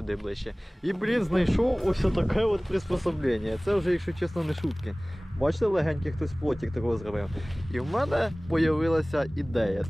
сюди ближче. І, блін, знайшов ось таке от приспособлення. Це вже, якщо чесно, не шутки. Бачите, легенький хтось плотик такого зробив. І в мене з'явилася ідея.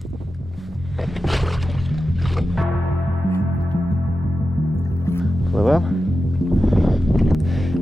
Пливемо.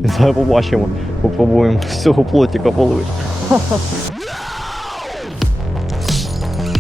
І зараз побачимо. Попробуємо з цього плотика половити.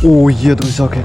О, є, друзяки.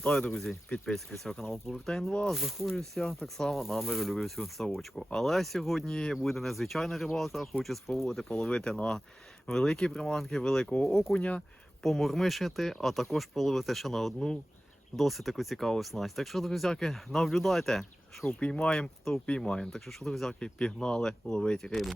Вітаю, друзі. Підписки цього каналу Повертайн 2. Знаходжуся так само на миролюбівську ставочку. Але сьогодні буде незвичайна рибалка. Хочу спробувати половити на великі приманки великого окуня, помурмишити, а також половити ще на одну досить таку цікаву снасть. Так що, друзяки, наблюдайте, що впіймаємо, то впіймаємо. Так що, що, друзяки, пігнали ловити рибу.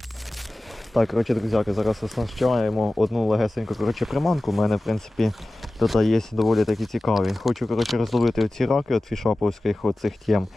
Так, коротше, друзяки, зараз оснащаємо одну легесеньку коротше, приманку. У мене, в принципі, тут є доволі такі цікаві. Хочу коротше, розловити оці раки від фішаповських оцих тем.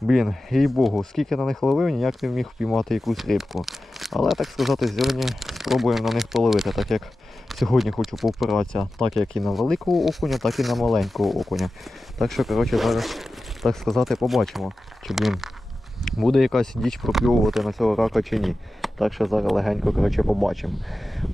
Блін, їй богу, скільки на них ловив, ніяк не міг впіймати якусь рибку. Але так сказати, сьогодні спробуємо на них половити, так як сьогодні хочу повпиратися так як і на великого окуня, так і на маленького окуня. Так що, коротше, зараз, так сказати, побачимо, чи блін, буде якась діч прокльовувати на цього рака чи ні. Так що зараз легенько коротше, побачимо.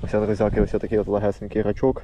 Ось, друзяки, ось такий от легесенький рачок.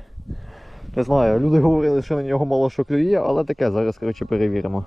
Не знаю, люди говорили, що на нього мало що клює, але таке, зараз коротше, перевіримо.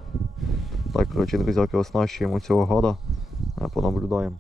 Так, коротше, друзяки, оснащуємо цього гада, понаблюдаємо.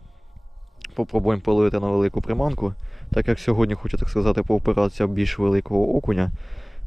Попробуємо половити на велику приманку. Так як сьогодні хочу, так сказати, повпиратися більш великого окуня,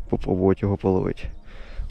попробувати його половити.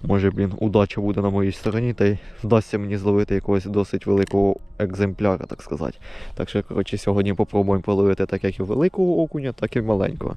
Може, блін, удача буде на моїй стороні, та й вдасться мені зловити якогось досить великого екземпляра, так сказати. Так що, коротше, сьогодні попробуємо половити так як і великого окуня, так і маленького.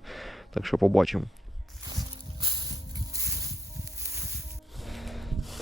Так що побачимо.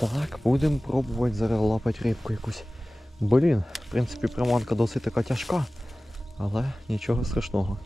Так, будемо пробувати зараз лапати рибку якусь. Блін, в принципі, приманка досить така тяжка, але нічого страшного.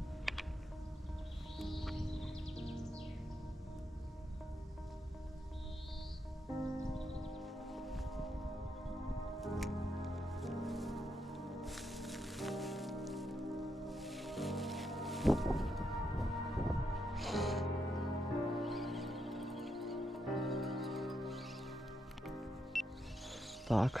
Так.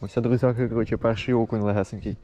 Ось, друзяки, коротше, перший окунь легесенький.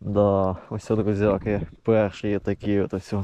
Да, ось друзяки, перший такий от ось.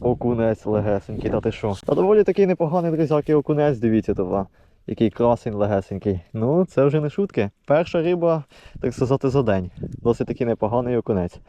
Окунець легесенький, та ти що? Та доволі такий непоганий, друзяки, окунець, дивіться туди. Який красень легесенький. Ну, це вже не шутки. Перша риба, так сказати, за день. Досить такий непоганий окунець.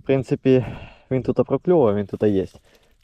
В принципі, він тут прокльовує, він тут є.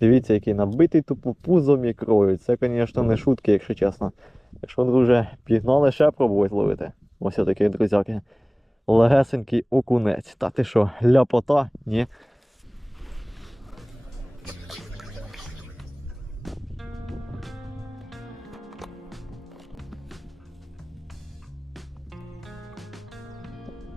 Дивіться, який набитий тупо пузом ікрою. Це, звісно, не шутки, якщо чесно. Якщо, друже, пігнали ще пробувати ловити. Ось отакий, друзяки. Легесенький окунець. Та ти що, ляпота? Ні.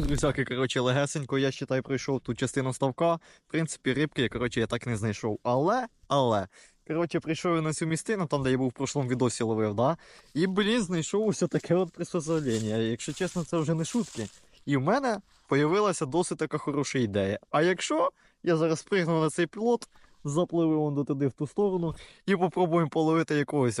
Друзяки, коротше, легесенько, я считай, пройшов ту частину ставка. В принципі, рибки, коротше, я так не знайшов. Але, але, коротше, прийшов я на цю містину, там, де я був в прошлому відосі ловив, да? І, блін, знайшов ось таке от приспособлення. Якщо чесно, це вже не шутки. І в мене появилася досить така хороша ідея. А якщо я зараз пригну на цей пілот, запливу вон до туди в ту сторону і попробуємо половити якогось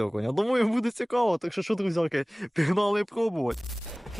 окуня. Думаю, буде цікаво, так що що, друзяки, пігнали пробувати.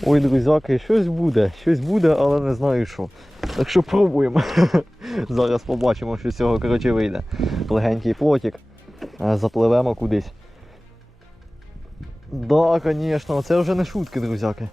Ой, друзяки, щось буде, щось буде, але не знаю що. Так що пробуємо. Зараз побачимо, що з цього коротше вийде. Легенький плотик. Запливемо кудись. Да, звісно, це вже не шутки, друзяки.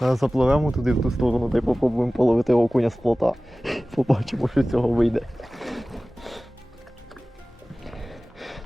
Запливемо туди в ту сторону, та й попробуємо половити окуня з плота. Побачимо, що з цього вийде.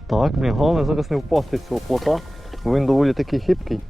Так, блін, головне зараз не впасти з цього плота, бо він доволі такий хиткий.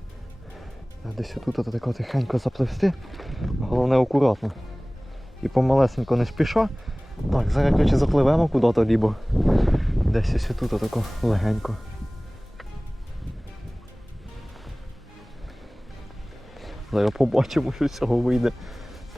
Десь тут тако тихенько запливсти. Головне акуратно. І помалесенько не спіша. Так, зараз коротше, запливемо куди-то лібо. Десь ось тут тако легенько. Зараз побачимо, що з цього вийде.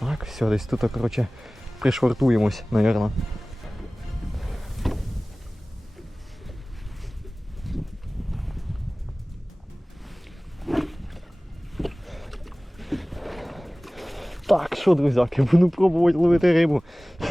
Так, все, десь тут, коротше, пришвартуємось, мабуть. Так, що, друзяки, буду пробувати ловити рибу.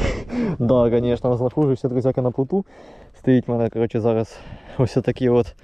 да, звісно, знаходжуся, друзяки, на плоту. Стоїть в мене, коротше, зараз ось такий от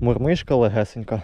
мурмишка легесенька.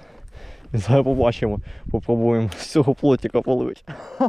Зараз побачимо, попробуємо з цього плотика половити.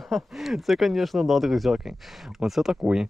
Це, звісно, да, друзяки. Оце такої.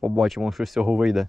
Побачимо, що з цього вийде.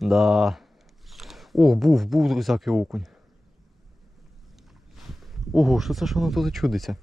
Да. О, був, був, друзяки, окунь. Ого, що це ж воно тут чудиться?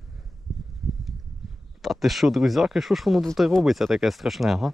Та ти що, друзяки, що ж воно тут робиться таке страшне, га?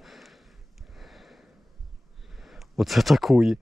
Оце такої.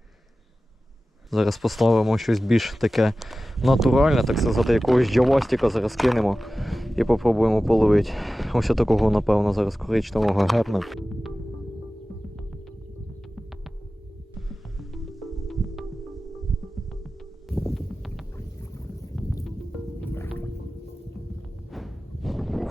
Зараз поставимо щось більш таке натуральне, так сказати, якогось джавастика зараз кинемо і попробуємо половити. Ось такого, напевно, зараз коричневого гепна.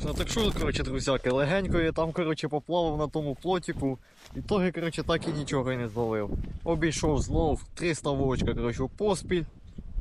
Ну так що, коротше, друзяки, легенько я там, коротше, поплавав на тому плотіку. І тоги, коротше, так і нічого не зловив. Обійшов знов 300 вовочка, коротше, поспіль.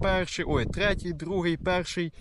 Перший, ой, третій, другий, перший.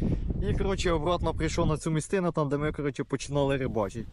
І, коротше, обратно прийшов на цю містину, там, де ми, коротше, починали рибачити.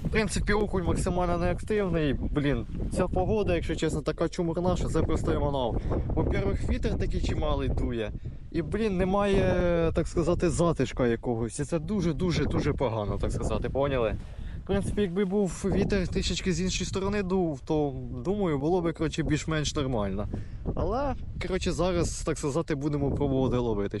В принципі, окунь максимально неактивний. Блін, ця погода, якщо чесно, така чумурна, що це просто еманав. Во-первых, вітер такий чималий дує. І, блін, немає, так сказати, затишка якогось. І це дуже-дуже дуже погано, так сказати, поняли? В принципі, якби був вітер трішечки з іншої сторони дув, то думаю, було б більш-менш нормально. Але, коротше, зараз, так сказати, будемо пробувати ловити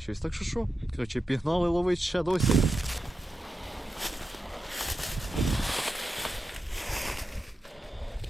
щось. Так що що? Коротше, пігнали ловити ще досі.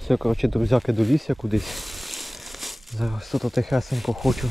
Все, коротше, друзяки, доліз я кудись. Зараз тут тихесенько хочу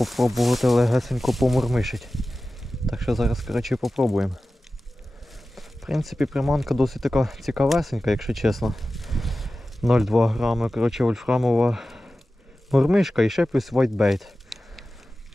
попробувати легесенько помурмишить. Так що зараз, коротше, попробуємо. В принципі, приманка досить така цікавесенька, якщо чесно. 0,2 грами, коротше, вольфрамова мурмишка і ще плюс whitebait.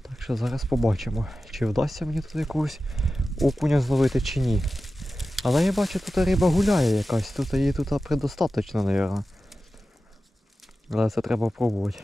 Так що зараз побачимо, чи вдасться мені тут якогось окуня зловити чи ні. Але я бачу, тут риба гуляє якась, тут її тут предостаточно, мабуть. Але це треба пробувати.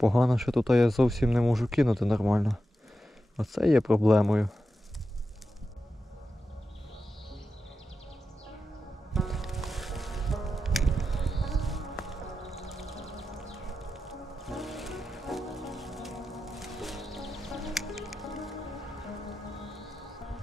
Погано, що тут я зовсім не можу кинути нормально. Оце є проблемою.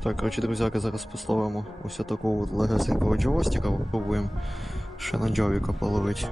Так, коротше, друзяки, зараз поставимо ось такого от легесенького джойстика, попробуємо ще на джовіка половити.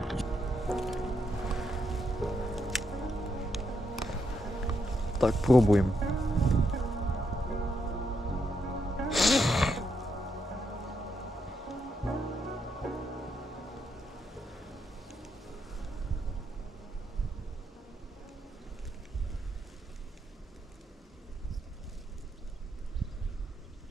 Так, пробуємо.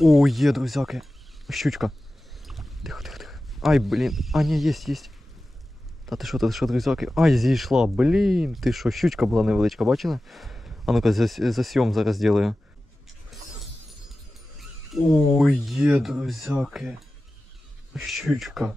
О, є, друзяки. Щучка. Тихо, тихо, тихо. Ай, блін. А, ні, єсть, єсть. Та ти що, ти що, друзяки? Ай, зійшла, блін. Ти що, щучка була невеличка, бачили? А ну-ка, зас, засйом зараз зроблю. О, є, друзяки. Щучка.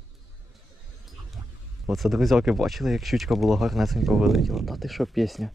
Оце, друзяки, бачили, як щучка була гарнесенько вилетіла. Та ти що, пісня?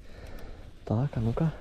Так, а ну-ка.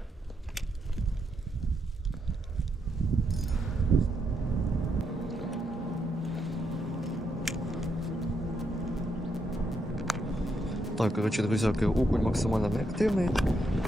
Так, коротше, друзяки, окунь максимально неактивний,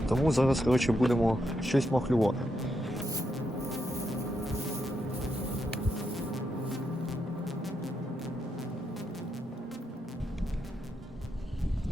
тому зараз коротше, будемо щось махлювати.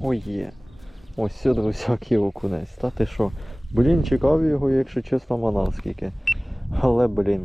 Ой є. Ось сюди друзяки окунець. Та ти що? Блін, чекав його, якщо чесно, манав скільки. Але, блін,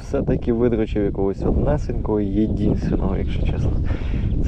все-таки видручив якогось однесенького і єдинственного, якщо чесно.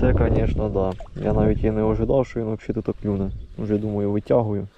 Це, звісно, да. Я навіть і не ожидав, що він взагалі тут клюне. Вже думаю, витягую.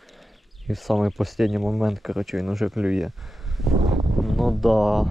І в самий останній момент, коротше, він уже клює. Ну да,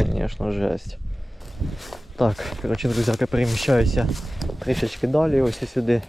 звісно, жесть. Так, коротше, друзяки, переміщаюся трішечки далі, ось сюди,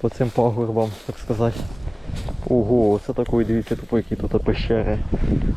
по цим пагорбам, так сказати. Ого, оце такої, дивіться, тупо які тут пещери.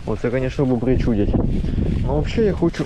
Оце, звісно, бобри чудять. Ну, взагалі я хочу,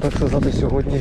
так сказати, сьогодні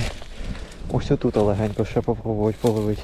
ось тут легенько ще попробувати половити.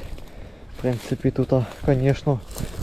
В принципі, тут, звісно,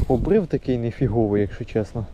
обрив такий нефіговий, якщо чесно.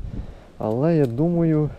Але я думаю,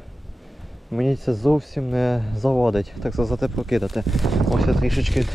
мені це зовсім не завадить, так сказати, прокидати. Ось трішечки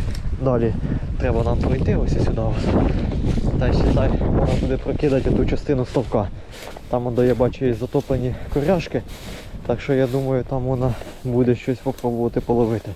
далі треба нам пройти, ось сюди. Ось. Та считай, вона буде прокидати ту частину ставка. Там де я бачу є затоплені коряшки. Так що я думаю, там вона буде щось попробувати половити.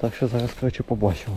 Так що зараз коротше побачимо.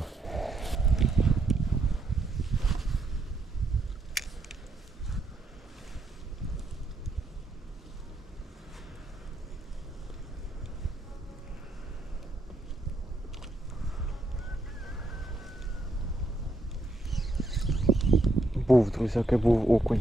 Був, друзяки, був окунь.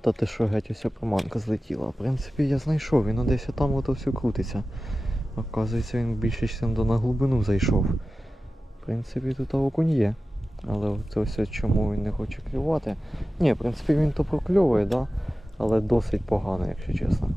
Та ти що геть ось приманка злетіла. В принципі, я знайшов, він десь там ото все крутиться. Оказується, він більше чим до на глибину зайшов. Принципі, тут окунь є. Але це ось чому він не хоче клювати. Ні, в принципі він то прокльовує, да? але досить погано, якщо чесно.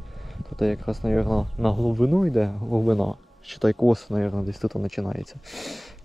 Тут якраз, мабуть, на глибину йде глибина. Считай, коса, мабуть, десь тут починається.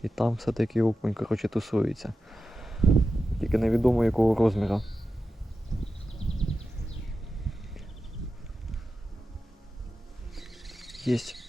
І там все-таки окунь, коротше, тусується. Тільки невідомо якого розміру. Єсть.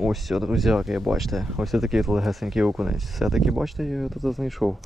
Ось друзяки, бачите, ось такий легесенький окунець. Все-таки бачите, я його тут знайшов.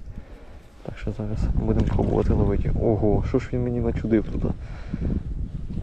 Так що зараз будемо пробувати ловити. Ого, що ж він мені начудив тут?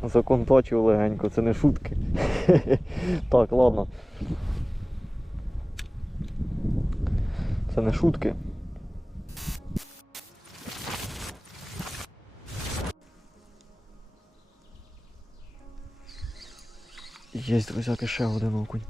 Законтачив легенько, це не шутки. так, ладно. Це не шутки. Є, друзяки, ще один окунь.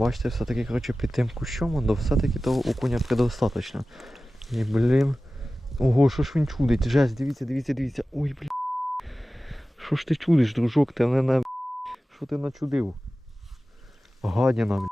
Бачите, все-таки, коротше, під тим кущом, до все-таки того окуня предостаточно. І, блін. Ого, що ж він чудить? Жесть, дивіться, дивіться, дивіться. Ой, блін. Що ж ти чудиш, дружок? Ти не на Що ти начудив? Гадяна, блін.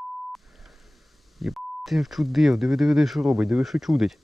Єб... Ти вчудив, диви, диви, диви, що робить, диви, що чудить.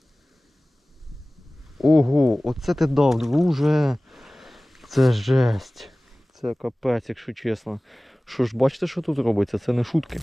Ого, оце ти дав, друже. Це жесть. Це капець, якщо чесно. Що ж, бачите, що тут робиться? Це не шутки.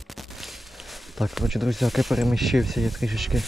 Так, коротше, друзі, я переміщився я трішечки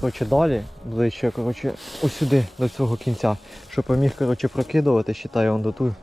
коротше, далі, ближче, коротше, ось сюди, до цього кінця. Щоб я міг коротше, прокидувати, считаю, он до ту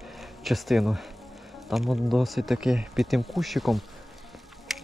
частину. Там от досить таки під тим кущиком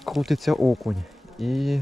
крутиться окунь. І,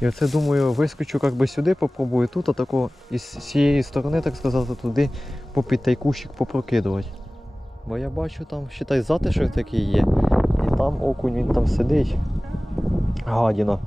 і оце думаю, вискочу як би сюди, попробую тут, а тако із цієї сторони, так сказати, туди попід той кущик попрокидувати. Бо я бачу там, считай, затишок такий є. І там окунь він там сидить. Гадіна.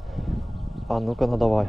А ну-ка надавай.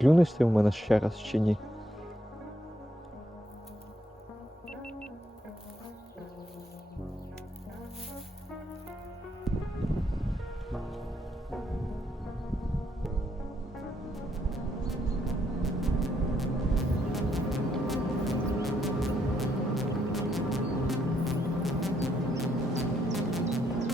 Клюнеш ти в мене ще раз чи ні?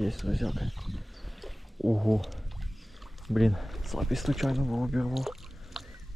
Є, друзяки. Ого. Блін, запись случайно обірвав.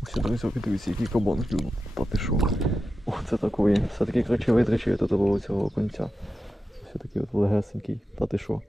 Ось, друзяки, дивіться, який кабан клюнув. Та ти шо? О, це такої. Все-таки коротше витрачив тут було цього конця. Все такий от легесенький. Та ти шо?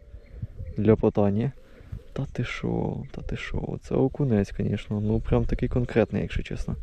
Для потання. Та ти що, та ти що, це окунець, звісно. Ну прям такий конкретний, якщо чесно.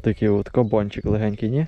Такий от кабанчик легенький, ні?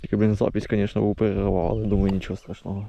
Тільки, блін, запись, звісно, був перервав, але думаю, нічого страшного.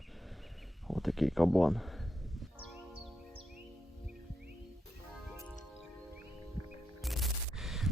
Отакий кабан.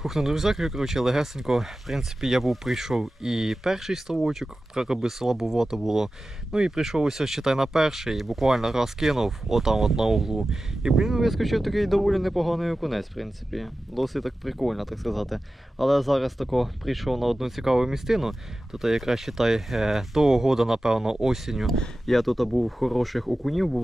Фух, ну друзяки, коротше, легесенько. В принципі, я був прийшов і перший ставочок, би слабовато було. Ну і прийшов ось, считай, на перший, буквально раз кинув, отам от на углу. І блін, вискочив такий доволі непоганий окунець, в принципі. Досить так прикольно, так сказати. Але зараз тако прийшов на одну цікаву містину. Тут якраз считай, е, того года, напевно, осінню. Я тут був хороших окунів був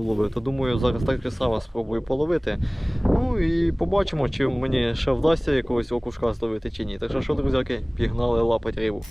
ловив, то думаю, зараз так же само спробую половити. Ну і побачимо, чи мені ще вдасться якогось окушка зловити чи. Так що, що, друзяки, пігнали лапать рибу.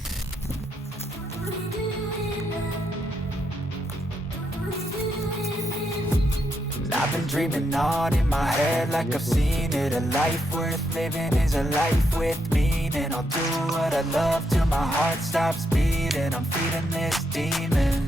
I've been dreaming on in my head like I've seen it. A life worth living is a life with meaning. I'll do what I love till my heart stops beating. I'm feeding this demon.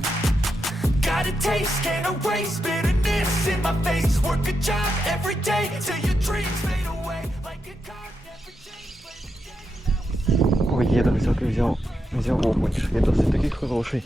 Got a taste, can't erase bitterness in my face. Work a job every day till your dreams fade away. Ой, є, друзяки, взяв, взяв окунь. Є досить такий хороший.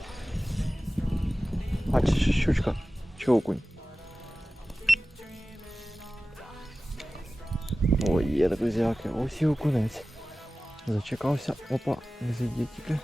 А чи щучка? Чи окунь? Ой, є, друзяки, ось і окунець. Зачекався. Опа, не зійдіть тільки.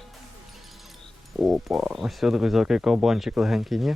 Опа, ось друзяки, кабанчик легенький, ні?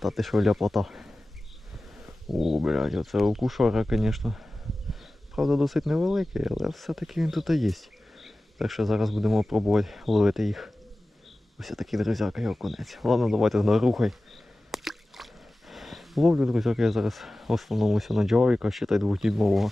Та ти що ляпота. О, блядь, оце окушора, звісно. Правда, досить невеликий, але все-таки він тут і є. Так що зараз будемо пробувати ловити їх. Ось такий друзяка і окунець. Ладно, давайте на рухай. Ловлю, друзяка, я зараз в основному на джавіка, ще й двохдібнового.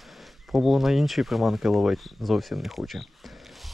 Пробував на інші приманки ловити, зовсім не хоче.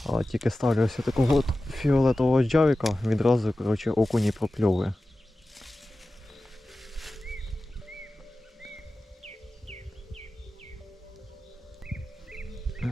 А тільки ставлю ось такого фіолетового джавіка, відразу коротше, окуні прокльовує.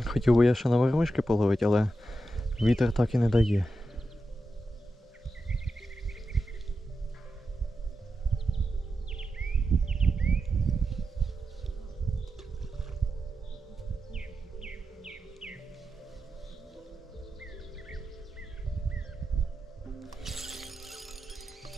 Хотів би я ще на вермишки половити, але вітер так і не дає.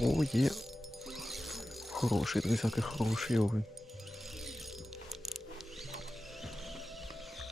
О, є. Хороший, друзяки, хороший овен.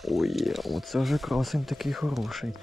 Ой, оце вже красень такий хороший.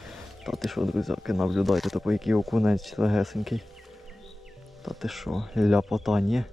Та ти що, друзяки, наблюдайте, то по який окунець легесенький. Та ти що, ляпота, ні?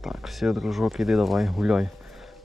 Так, все, дружок, іди давай, гуляй.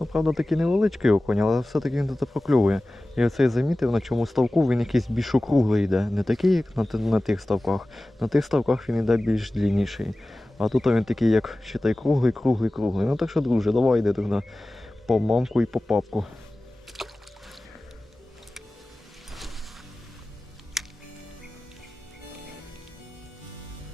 Ну, правда, такий невеличкий окунь, але все-таки він тут прокльовує. І оцей замітив, на чому ставку він якийсь більш округлий йде. Не такий, як на, на тих ставках. На тих ставках він йде більш длинніший. А тут він такий, як считай, круглий, круглий, круглий. Ну так що, друже, давай йди туди по мамку і по папку.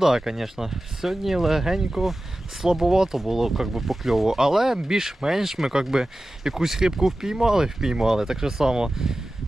Да, звісно. Сьогодні легенько слабовато було как би, покльову, але більш-менш ми как би, якусь рибку впіймали, впіймали, так же само.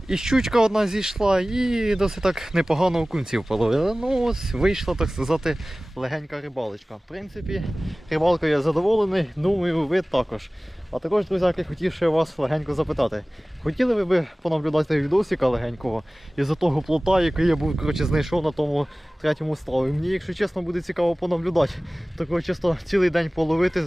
І щучка одна зійшла, і досить так непогано окунців половили. Ну ось вийшла, так сказати, легенька рибалочка. В принципі, рибалкою я задоволений, думаю, ви також. А також, друзяки, хотів ще вас легенько запитати. Хотіли ви би понаблюдати відосика легенького із-за того плота, який я був коротше, знайшов на тому третьому ставі. Мені, якщо чесно, буде цікаво понаблюдати. Такого чисто цілий день половити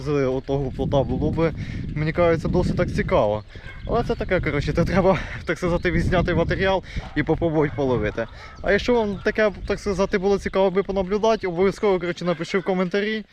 з того плота було б, мені кажеться, досить так цікаво. Але це таке, коротше, то треба, так сказати, відзняти матеріал і попробувати половити. А якщо вам таке, так сказати, було цікаво би понаблюдати, обов'язково коротше, напиши в коментарі.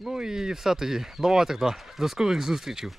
Ну і все тоді. Давайте, да. до скорих зустрічей.